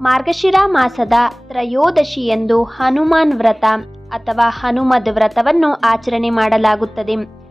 ಮಾರ್ಗಶಿರ ಮಾಸದ ತ್ರಯೋದಶಿಯಂದು ಹನುಮಾನ್ ವ್ರತ ಅಥವಾ ಹನುಮದ್ ವ್ರತವನ್ನು ಆಚರಣೆ ಮಾಡಲಾಗುತ್ತದೆ.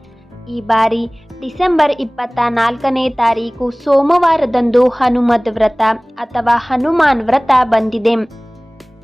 ಈ ಬಾರಿ ಡಿಸೆಂಬರ್ ಇಪ್ಪತ್ತ ನಾಲ್ಕನೇ ತಾರೀಕು ಸೋಮವಾರದಂದು ಹನುಮದ್ ವ್ರತ ಅಥವಾ ಹನುಮಾನ್ ವ್ರತ ಬಂದಿದೆ.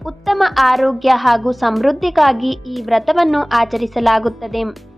ಉತ್ತಮ ಆರೋಗ್ಯ ಹಾಗೂ ಸಮೃದ್ಧಿಗಾಗಿ ಈ ವ್ರತವನ್ನು ಆಚರಿಸಲಾಗುತ್ತದೆ.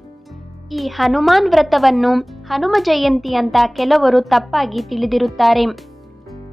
ಈ ಹನುಮಾನ್ ವ್ರತವನ್ನು ಹನುಮ ಜಯಂತಿ ಅಂತ ಕೆಲವರು ತಪ್ಪಾಗಿ ತಿಳಿದಿರುತ್ತಾರೆ.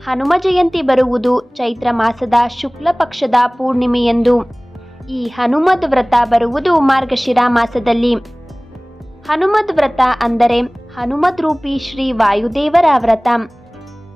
ಹನುಮ ಜಯಂತಿ ಬರುವುದು ಚೈತ್ರ ಮಾಸದ ಶುಕ್ಲ ಪಕ್ಷದ ಪೂರ್ಣಿಮೆಯಂದು. ಈ ಹನುಮದ್ ವ್ರತ ಬರುವುದು ಮಾರ್ಗಶಿರ ಮಾಸದಲ್ಲಿ. ಹನುಮದ್ ವ್ರತ ಅಂದರೆ ಹನುಮದ್ ರೂಪಿ ಶ್ರೀ ವಾಯುದೇವರ ವ್ರತ.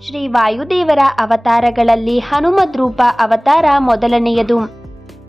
ಶ್ರೀ ವಾಯುದೇವರ ಅವತಾರಗಳಲ್ಲಿ ಹನುಮದ್ ರೂಪ ಅವತಾರ ಮೊದಲನೆಯದು.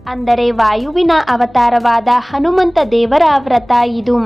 ಅಂದರೆ ವಾಯುವಿನ ಅವತಾರವಾದ ಹನುಮಂತ ದೇವರ ವ್ರತ ಇದು.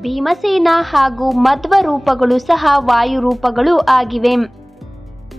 ಭೀಮಸೇನ ಹಾಗೂ ಮಧ್ವ ರೂಪಗಳು ಸಹ ವಾಯು ರೂಪಗಳು ಆಗಿವೆ.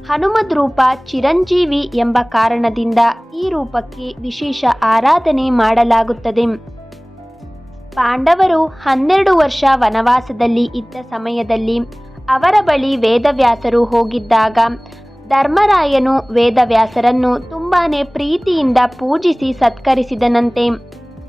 ಹನುಮದ್ ರೂಪ ಚಿರಂಜೀವಿ ಎಂಬ ಕಾರಣದಿಂದ ಈ ರೂಪಕ್ಕೆ ವಿಶೇಷ ಆರಾಧನೆ ಮಾಡಲಾಗುತ್ತದೆ. ಪಾಂಡವರು ಹನ್ನೆರಡು ವರ್ಷ ವನವಾಸದಲ್ಲಿ ಇದ್ದ ಸಮಯದಲ್ಲಿ ಅವರ ಬಳಿ ವೇದವ್ಯಾಸರು ಹೋಗಿದ್ದಾಗ ಧರ್ಮರಾಯನು ವೇದವ್ಯಾಸರನ್ನು ತುಂಬಾನೇ ಪ್ರೀತಿಯಿಂದ ಪೂಜಿಸಿ ಸತ್ಕರಿಸಿದನಂತೆ.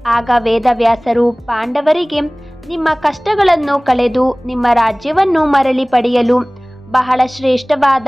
ಆಗ ವೇದವ್ಯಾಸರು ಪಾಂಡವರಿಗೆ, ನಿಮ್ಮ ಕಷ್ಟಗಳನ್ನು ಕಳೆದು ನಿಮ್ಮ ರಾಜ್ಯವನ್ನು ಮರಳಿ ಪಡೆಯಲು ಬಹಳ ಶ್ರೇಷ್ಠವಾದ,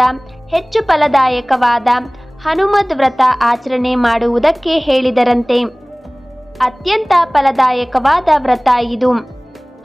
ಹೆಚ್ಚು ಫಲದಾಯಕವಾದ ಹನುಮದ್ ವ್ರತ ಆಚರಣೆ ಮಾಡುವುದಕ್ಕೆ ಹೇಳಿದರಂತೆ. ಅತ್ಯಂತ ಫಲದಾಯಕವಾದ ವ್ರತ ಇದು.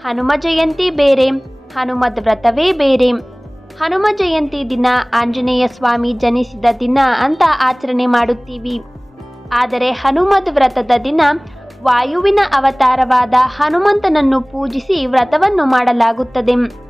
ಹನುಮ ಜಯಂತಿ ಬೇರೆ, ಹನುಮದ್ ವ್ರತವೇ ಬೇರೆ. ಹನುಮ ಜಯಂತಿ ದಿನ ಆಂಜನೇಯ ಸ್ವಾಮಿ ಜನಿಸಿದ ದಿನ ಅಂತ ಆಚರಣೆ ಮಾಡುತ್ತೀವಿ. ಆದರೆ ಹನುಮದ್ ವ್ರತದ ದಿನ ವಾಯುವಿನ ಅವತಾರವಾದ ಹನುಮಂತನನ್ನು ಪೂಜಿಸಿ ವ್ರತವನ್ನು ಮಾಡಲಾಗುತ್ತದೆ.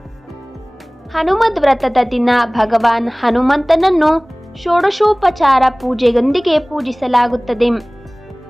ಹನುಮದ್ ವ್ರತದ ದಿನ ಭಗವಾನ್ ಹನುಮಂತನನ್ನು ಷೋಡಶೋಪಚಾರ ಪೂಜೆಯೊಂದಿಗೆ ಪೂಜಿಸಲಾಗುತ್ತದೆ.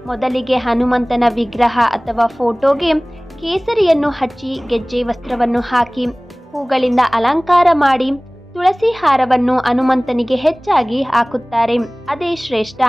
ಮೊದಲಿಗೆ ಹನುಮಂತನ ವಿಗ್ರಹ ಅಥವಾ ಫೋಟೋಗೆ ಕೇಸರಿಯನ್ನು ಹಚ್ಚಿ ಗೆಜ್ಜೆ ವಸ್ತ್ರವನ್ನು ಹಾಕಿ, ಹೂಗಳಿಂದ ಅಲಂಕಾರ ಮಾಡಿ ತುಳಸಿ ಹಾರವನ್ನು ಹನುಮಂತನಿಗೆ ಹೆಚ್ಚಾಗಿ ಹಾಕುತ್ತಾರೆ. ಅದೇ ಶ್ರೇಷ್ಠ.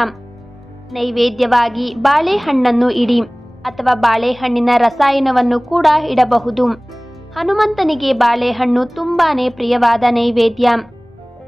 ನೈವೇದ್ಯವಾಗಿ ಬಾಳೆಹಣ್ಣನ್ನು ಇಡಿ ಅಥವಾ ಬಾಳೆಹಣ್ಣಿನ ರಸಾಯನವನ್ನು ಕೂಡ ಇಡಬಹುದು. ಹನುಮಂತನಿಗೆ ಬಾಳೆಹಣ್ಣು ತುಂಬಾನೇ ಪ್ರಿಯವಾದ ನೈವೇದ್ಯ.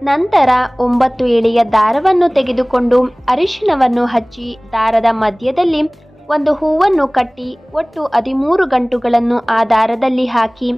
ನಂತರ ಒಂಬತ್ತು ಎಳೆಯ ದಾರವನ್ನು ತೆಗೆದುಕೊಂಡು ಅರಿಶಿಣವನ್ನು ಹಚ್ಚಿ ದಾರದ ಮಧ್ಯದಲ್ಲಿ ಒಂದು ಹೂವನ್ನು ಕಟ್ಟಿ ಒಟ್ಟು ಹದಿಮೂರು ಗಂಟುಗಳನ್ನು ಆ ದಾರದಲ್ಲಿ ಹಾಕಿ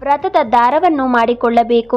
ವ್ರತದ ದಾರವನ್ನು ಮಾಡಿಕೊಳ್ಳಬೇಕು.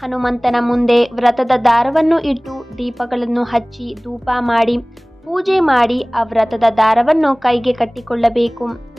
ಹನುಮಂತನ ಮುಂದೆ ವ್ರತದ ದಾರವನ್ನು ಇಟ್ಟು ದೀಪಗಳನ್ನು ಹಚ್ಚಿ ಧೂಪ ಮಾಡಿ, ಪೂಜೆ ಮಾಡಿ ಆ ವ್ರತದ ದಾರವನ್ನು ಕೈಗೆ ಕಟ್ಟಿಕೊಳ್ಳಬೇಕು.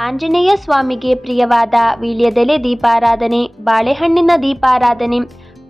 ಆಂಜನೇಯ ಸ್ವಾಮಿಗೆ ಪ್ರಿಯವಾದ ವೀಳ್ಯದೆಲೆ ದೀಪಾರಾಧನೆ, ಬಾಳೆಹಣ್ಣಿನ ದೀಪಾರಾಧನೆ,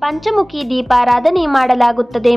ಪಂಚಮುಖಿ ದೀಪಾರಾಧನೆ ಮಾಡಲಾಗುತ್ತದೆ.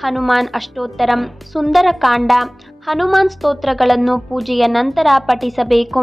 ಹನುಮಾನ್ ಅಷ್ಟೋತ್ತರಂ ಸುಂದರಕಾಂಡ ಹನುಮಾನ್ ಸ್ತೋತ್ರಗಳನ್ನು ಪೂಜೆಯ ನಂತರ ಪಠಿಸಬೇಕು.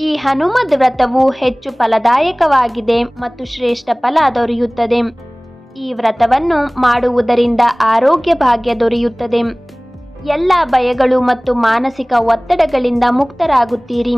ಈ ಹನುಮದ್ ವ್ರತವು ಹೆಚ್ಚು ಫಲದಾಯಕವಾಗಿದೆ ಮತ್ತು ಶ್ರೇಷ್ಠ ಫಲ ದೊರೆಯುತ್ತದೆ. ಈ ವ್ರತವನ್ನು ಮಾಡುವುದರಿಂದ ಆರೋಗ್ಯ ಭಾಗ್ಯ ದೊರೆಯುತ್ತದೆ. ಎಲ್ಲ ಭಯಗಳು ಮತ್ತು ಮಾನಸಿಕ ಒತ್ತಡಗಳಿಂದ ಮುಕ್ತರಾಗುತ್ತೀರಿ.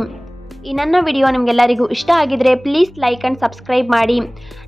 ಈ ನನ್ನ ವಿಡಿಯೋ ನಿಮಗೆಲ್ಲರಿಗೂ ಇಷ್ಟ ಆಗಿದ್ರೆ ಪ್ಲೀಸ್ ಲೈಕ್ ಆ್ಯಂಡ್ ಸಬ್ಸ್ಕ್ರೈಬ್ ಮಾಡಿ.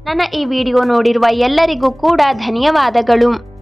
ನನ್ನ ಈ ವಿಡಿಯೋ ನೋಡಿರುವ ಎಲ್ಲರಿಗೂ ಕೂಡ ಧನ್ಯವಾದಗಳು.